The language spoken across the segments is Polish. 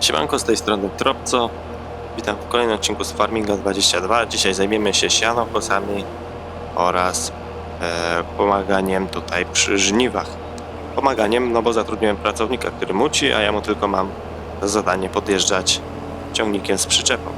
Siemanko, z tej strony Tropco. Witam w kolejnym odcinku z Farminga 22. Dzisiaj zajmiemy się sianokosami oraz e, pomaganiem tutaj przy żniwach. Pomaganiem, no bo zatrudniłem pracownika, który muci, a ja mu tylko mam za zadanie podjeżdżać ciągnikiem z przyczepą.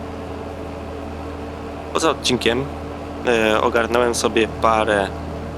Poza odcinkiem e, ogarnąłem sobie parę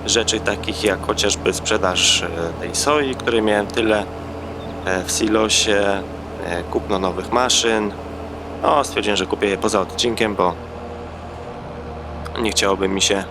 rzeczy takich jak chociażby sprzedaż e, tej soi, której miałem tyle e, w silosie, kupno nowych maszyn. No, stwierdziłem, że kupię je poza odcinkiem, bo nie chciałoby mi się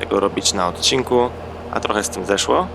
tego robić na odcinku, a trochę z tym zeszło.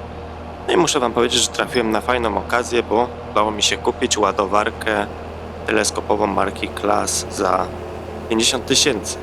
No i muszę Wam powiedzieć, że trafiłem na fajną okazję, bo udało mi się kupić ładowarkę teleskopową marki Class za 50 tysięcy,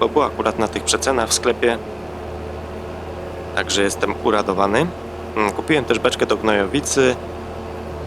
bo była akurat na tych przecenach w sklepie, także jestem uradowany. Mm, Kupiłem też beczkę do gnojowicy,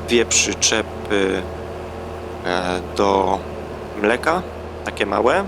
dwie przyczepy e, do mleka, takie małe.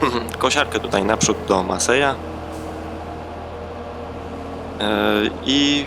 Kosiarkę tutaj naprzód do Maseja. E, I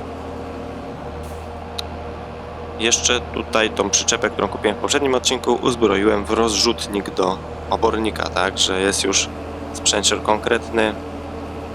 jeszcze tutaj tą przyczepę, którą kupiłem w poprzednim odcinku, uzbroiłem w rozrzutnik do obornika, tak, że jest już sprzęcior konkretny.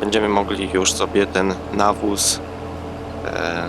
Będziemy mogli już sobie ten nawóz e,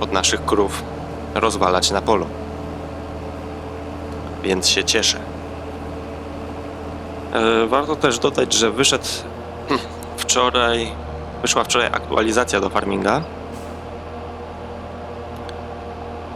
od naszych krów rozwalać na polu. Więc się cieszę. E, warto też dodać, że wyszedł hmm, wczoraj, wyszła wczoraj aktualizacja do farminga,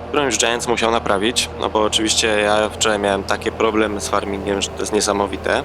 którą już Giants musiał naprawić, no bo oczywiście ja wczoraj miałem takie problemy z farmingiem, że to jest niesamowite.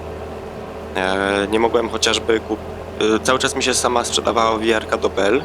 E, nie mogłem chociażby kup... e, cały czas mi się sama sprzedawała VR do Bell,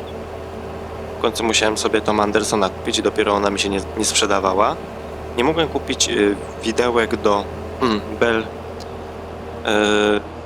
w końcu musiałem sobie tą Andersona kupić i dopiero ona mi się nie, nie sprzedawała. Nie mogłem kupić y, widełek do mm, y,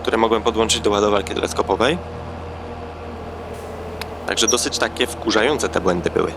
które mogłem podłączyć do ładowarki teleskopowej. Także dosyć takie wkurzające te błędy były.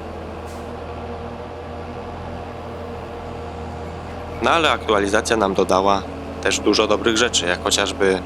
No ale aktualizacja nam dodała też dużo dobrych rzeczy, jak chociażby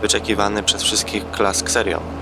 wyczekiwany przez wszystkich klas Xerion.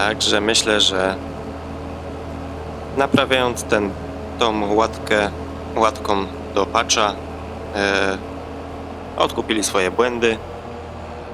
Także myślę, że naprawiając ten, tą łatkę, łatką do patcha, e, odkupili swoje błędy,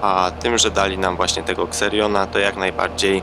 a tym, że dali nam właśnie tego Xeriona, to jak najbardziej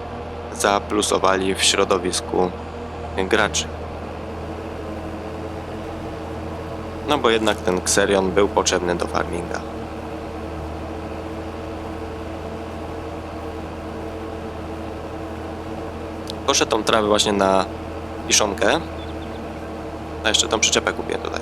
zaplusowali w środowisku graczy. No bo jednak ten Xerion był potrzebny do farminga. Koszę tą trawę właśnie na kiszonkę. A jeszcze tą przyczepę kupię tutaj.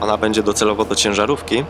Ona będzie docelowo do ciężarówki.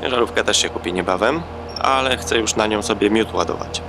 Ciężarówkę też się kupi niebawem, ale chcę już na nią sobie miód ładować.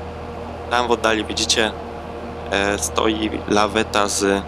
Tam w oddali widzicie e, stoi laweta z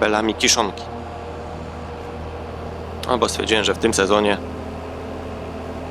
belami kiszonki. No bo stwierdziłem, że w tym sezonie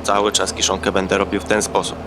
cały czas kiszonkę będę robił w ten sposób.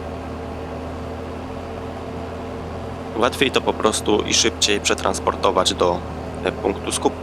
Łatwiej to po prostu i szybciej przetransportować do e, punktu skupu.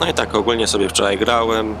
No i tak ogólnie sobie wczoraj grałem.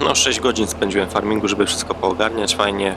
No 6 godzin spędziłem w farmingu, żeby wszystko poogarniać fajnie.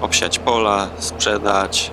Obsiać pola, sprzedać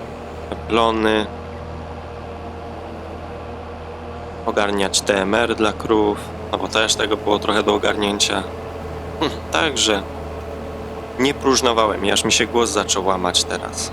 plony, ogarniać TMR dla krów, no bo też tego było trochę do ogarnięcia. Hm, Także nie próżnowałem aż mi się głos zaczął łamać teraz.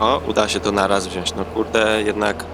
O, uda się to naraz wziąć. No kurde, jednak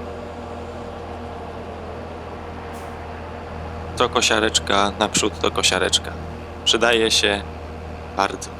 to kosiareczka, naprzód to kosiareczka. Przydaje się bardzo.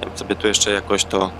Ja bym sobie tu jeszcze jakoś to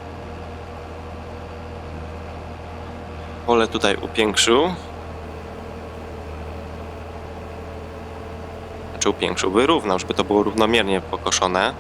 pole tutaj upiększył. Znaczy upiększył, wyrównał, żeby to było równomiernie pokoszone.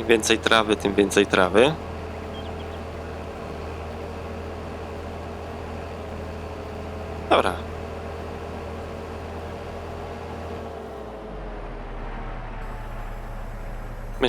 Im więcej trawy, tym więcej trawy. Dobra,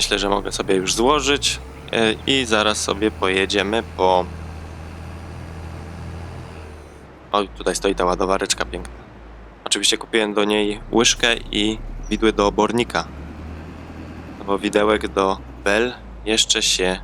Myślę, że mogę sobie już złożyć e, i zaraz sobie pojedziemy po... Oj, tutaj stoi ta ładowareczka piękna. Oczywiście kupiłem do niej łyżkę i widły do obornika. No bo widełek do bel jeszcze się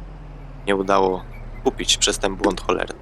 nie udało kupić przez ten błąd cholerny.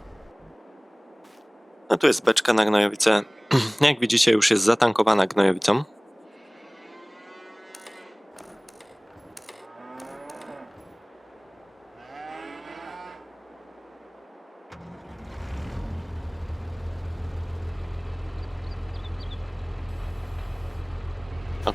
No tu jest beczka na gnojowicę. Jak widzicie już jest zatankowana gnojowicą.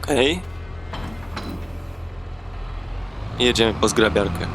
Okej. Jedziemy po zgrabiarkę.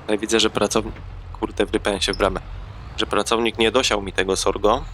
Tutaj widzę, że pracownik... Kurde, wrypałem się w bramę. Że pracownik nie dosiał mi tego sorgo.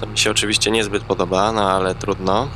To mi się oczywiście niezbyt podoba, no ale trudno.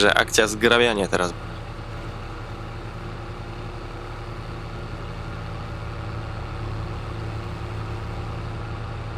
Także akcja zgrabiania teraz.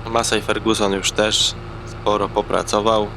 Massey Ferguson już też sporo popracował.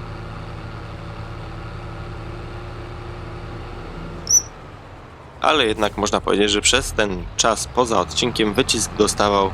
Ale jednak można powiedzieć, że przez ten czas poza odcinkiem wycisk dostawał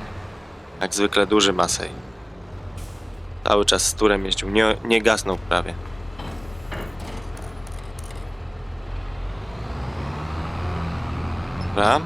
jak zwykle duży Massey. Cały czas z turem jeździł, nie, nie gasnął prawie. Dobra.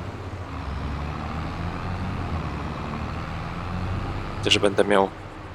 Widzę, że będę miał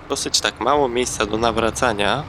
dosyć tak mało miejsca do nawracania.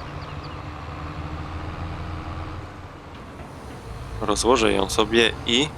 Rozłożę ją sobie i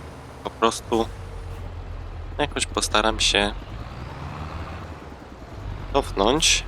po prostu jakoś postaram się cofnąć.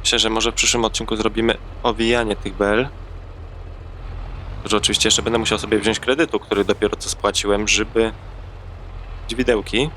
Myślę, że może w przyszłym odcinku zrobimy owijanie tych bel. Że oczywiście jeszcze będę musiał sobie wziąć kredytu, który dopiero co spłaciłem, żeby widełki.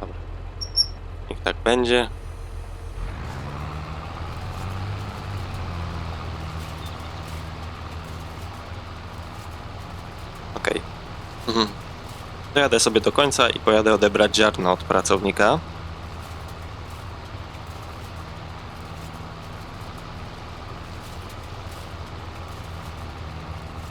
Dobra. Niech tak będzie. Okej. Mhm. Dojadę sobie do końca i pojadę odebrać ziarno od pracownika.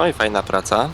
Oj, fajna praca.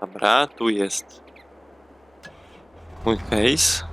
Dobra, tu jest mój case.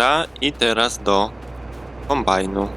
Dobra, i teraz do kombajnu.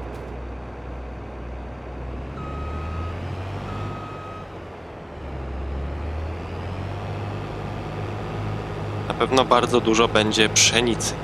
Na pewno bardzo dużo będzie pszenicy.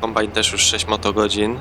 Kombajn też już 6 motogodzin.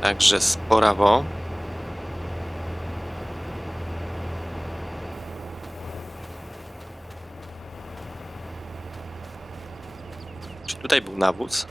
Także sporawo. Czy tutaj był nawóz?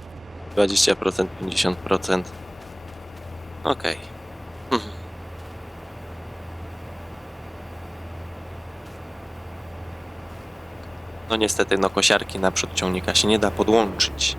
20%, 50%. Okej. Mhm. No niestety, no kosiarki naprzód ciągnika się nie da podłączyć.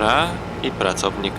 Dobra, i pracownik.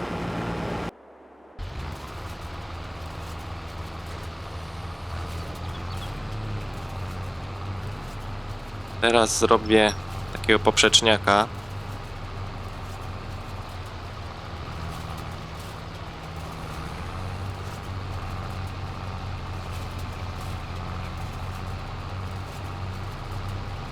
Teraz zrobię takiego poprzeczniaka.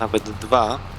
nawet dwa.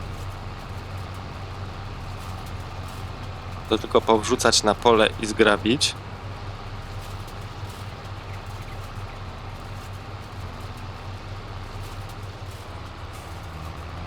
To tylko powrzucać na pole i zgrabić.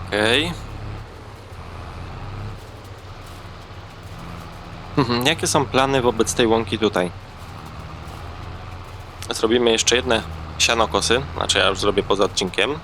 Okej. Mhm, Jakie są plany wobec tej łąki tutaj? Zrobimy jeszcze jedne sianokosy, znaczy ja już zrobię poza odcinkiem.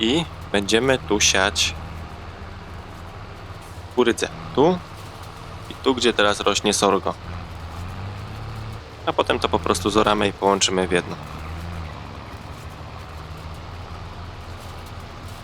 I będziemy tu siać kurydzę. Tu i tu, gdzie teraz rośnie sorgo. A potem to po prostu zoramy i połączymy w jedno.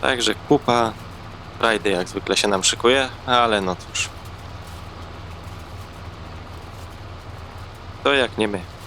Także kupa Friday jak zwykle się nam szykuje, ale no cóż. To jak nie my.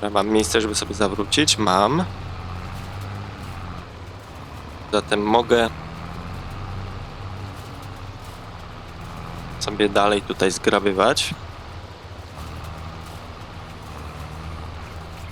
Dobra, mam miejsce, żeby sobie zawrócić? Mam. Zatem mogę sobie dalej tutaj zgrabywać.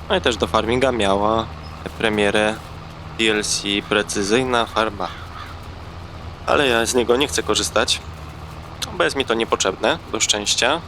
No i też do farminga miała premierę DLC precyzyjna farma. Ale ja z niego nie chcę korzystać, bo jest mi to niepotrzebne, do szczęścia.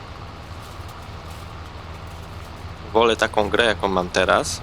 Wolę taką grę, jaką mam teraz.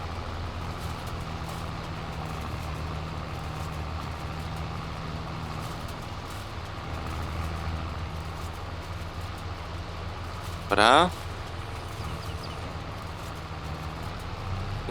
Dobra.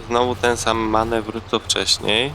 Znowu ten sam manewr co wcześniej.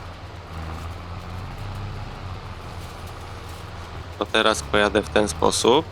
To teraz pojadę w ten sposób.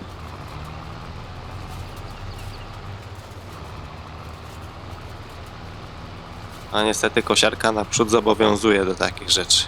A niestety kosiarka naprzód zobowiązuje do takich rzeczy.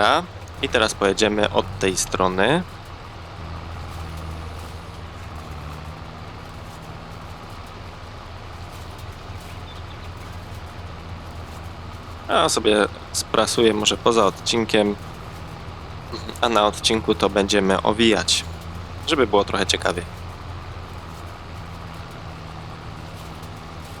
Dobra. I teraz pojedziemy od tej strony. A sobie sprasuję może poza odcinkiem. A na odcinku to będziemy owijać, żeby było trochę ciekawiej.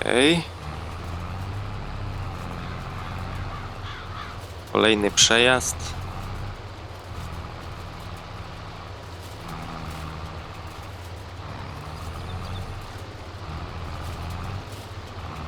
Okej. Kolejny przejazd.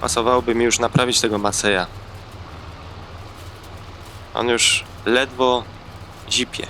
Pasowałoby mi już naprawić tego Maseja. On już ledwo zipie.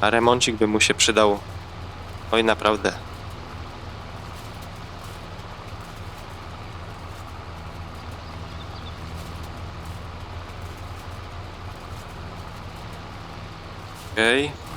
A remoncik by mu się przydał. Oj, naprawdę. Okej.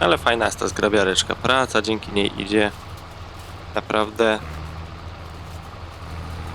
Ale fajna jest ta zgrabiareczka. Praca dzięki niej idzie naprawdę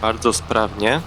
bardzo sprawnie.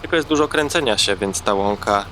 Tylko jest dużo kręcenia się, więc ta łąka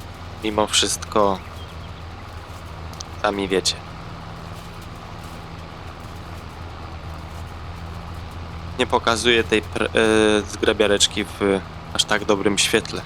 mimo wszystko sami wiecie. nie pokazuje tej e, zgrabiareczki w aż tak dobrym świetle.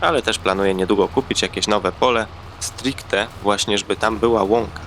Ale też planuję niedługo kupić jakieś nowe pole, stricte właśnie, żeby tam była łąka.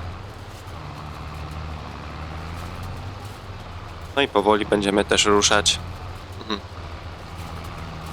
No i powoli będziemy też ruszać mhm,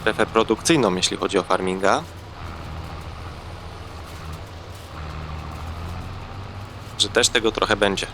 strefę produkcyjną, jeśli chodzi o farminga. Że też tego trochę będzie.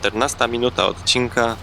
14 minuta odcinka.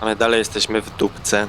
A my dalej jesteśmy w dupce.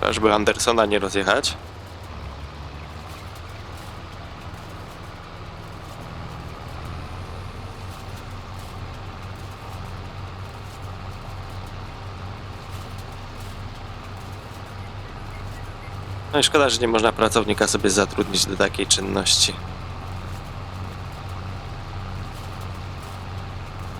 Ażby Andersona nie rozjechać. No i szkoda, że nie można pracownika sobie zatrudnić do takiej czynności.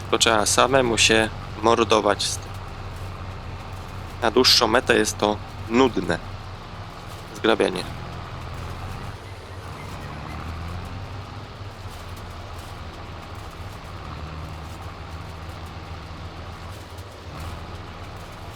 Tylko trzeba samemu się mordować z tym. Na dłuższą metę jest to nudne. Zgrabianie.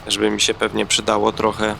Żeby mi się pewnie przydało trochę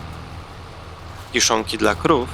kiszonki dla krów,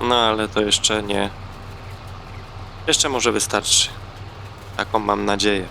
no ale to jeszcze nie. Jeszcze może wystarczy. Taką mam nadzieję.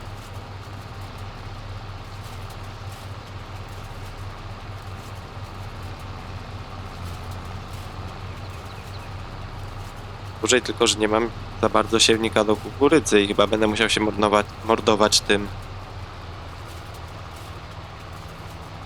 Dłużej tylko, że nie mam za bardzo siewnika do kukurydzy i chyba będę musiał się mordować, mordować tym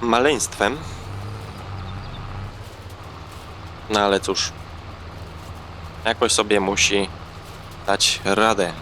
maleństwem. No ale cóż, jakoś sobie musi dać radę.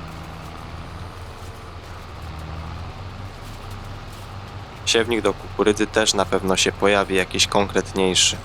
Siewnik do kukurydzy też na pewno się pojawi jakiś konkretniejszy.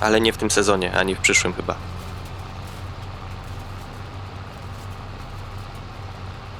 Ale nie w tym sezonie, ani w przyszłym chyba.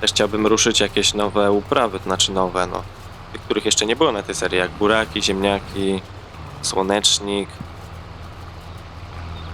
Też chciałbym ruszyć jakieś nowe uprawy, znaczy nowe, no. Tych, których jeszcze nie było na tej serii, jak buraki, ziemniaki, słonecznik.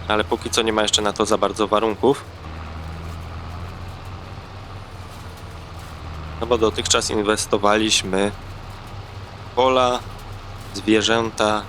Ale póki co nie ma jeszcze na to za bardzo warunków. No bo dotychczas inwestowaliśmy w pola, zwierzęta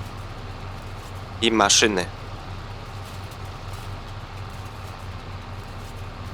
i maszyny.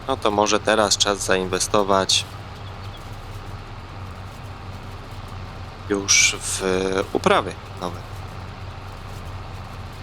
No to może teraz czas zainwestować już w uprawy nowe.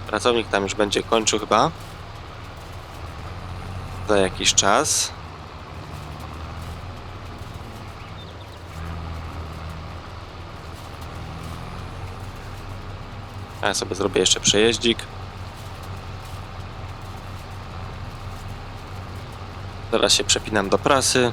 Pracownik tam już będzie kończył chyba za jakiś czas. A ja sobie zrobię jeszcze przejeździk. Zaraz się przepinam do prasy.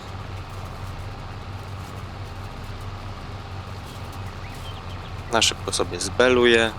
Na szybko sobie zbeluję.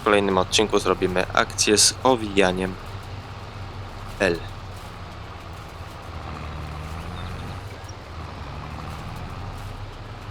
W kolejnym odcinku zrobimy akcję z owijaniem L.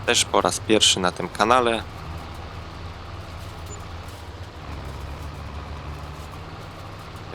Też po raz pierwszy na tym kanale.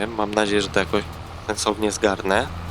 Mam nadzieję, że to jakoś sensownie zgarnę.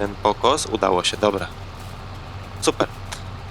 Jeden pokos, udało się, dobra. Super.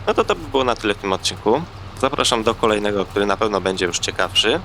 No to to by było na tyle w tym odcinku. Zapraszam do kolejnego, który na pewno będzie już ciekawszy.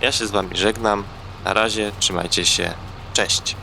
Ja się z wami żegnam. Na razie, trzymajcie się. Cześć.